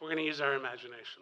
We're going to use our imagination.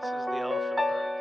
This is the elephant bird.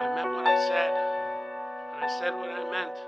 I meant what I said, and I said what I meant.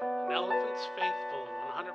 An elephant's faithful 100%.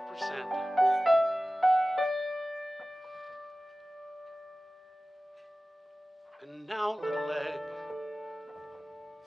And now, little leg.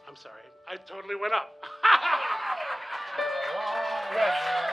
I'm sorry, I totally went up.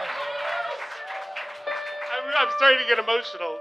I'm starting to get emotional.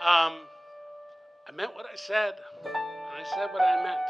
Um, I meant what I said, and I said what I meant.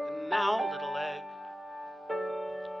And now, little egg,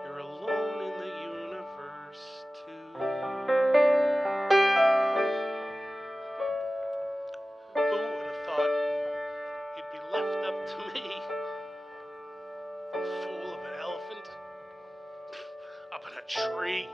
you're alone in the universe, too. Who would have thought you'd be left up to me? Fool of an elephant up in a tree.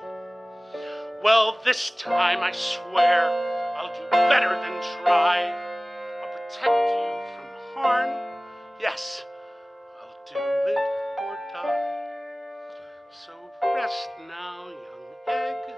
Well, this time I swear I'll do better than try. I'll protect you from harm. Yes, I'll do it or die. So rest now, young egg,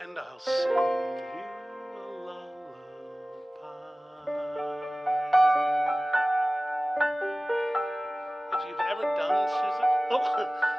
and I'll sing you a lullaby. If you've ever done Seussical, please oh,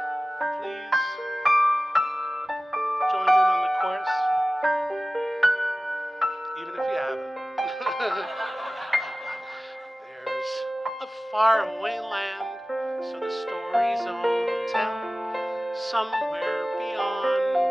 faraway land, so the stories all tell, somewhere beyond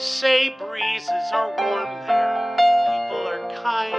say breezes are warm there, people are kind.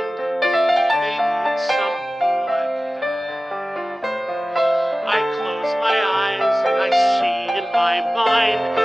Maybe it's something like heaven. I close my eyes and I see in my mind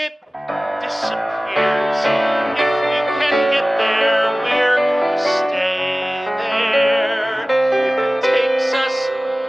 it disappears. If we can get there, we're gonna stay there. If it takes us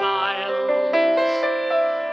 miles,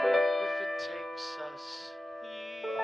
if it takes us years.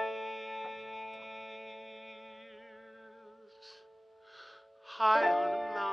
High on a mountain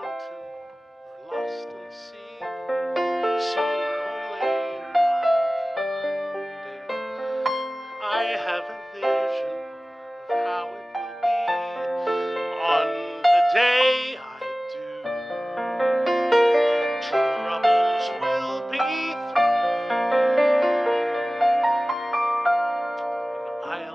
later